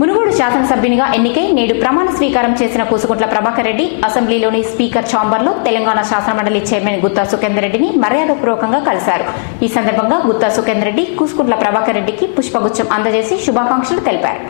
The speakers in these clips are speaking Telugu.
మునుగోడు శాసనసభ్యునిగా ఎన్నికై నేడు ప్రమాణ స్వీకారం చేసిన కూసుకుంట్ల ప్రభాకర్ రెడ్డి అసెంబ్లీలోని స్పీకర్ ఛాంబర్లో తెలంగాణ శాసనమండలి చైర్మన్ గుత్తా సుఖేందర్ రెడ్డిని మర్యాదపూర్వకంగా కలిశారు. ఈ సందర్భంగా గుత్తా సుఖేందర్ రెడ్డి కూసుకుంట్ల ప్రభాకర్ రెడ్డికి పుష్పగుచ్చం అందజేసి శుభాకాంక్షలు తెలిపారు.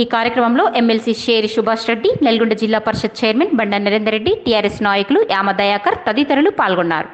ఈ కార్యక్రమంలో ఎమ్మెల్సీ షేరి సుభాష్ రెడ్డి నల్గొండ జిల్లా పరిషత్ చైర్మన్ బండ నరేందర్ రెడ్డి టీఆర్ఎస్ నాయకులు యామ దయాకర్ తదితరులు పాల్గొన్నారు.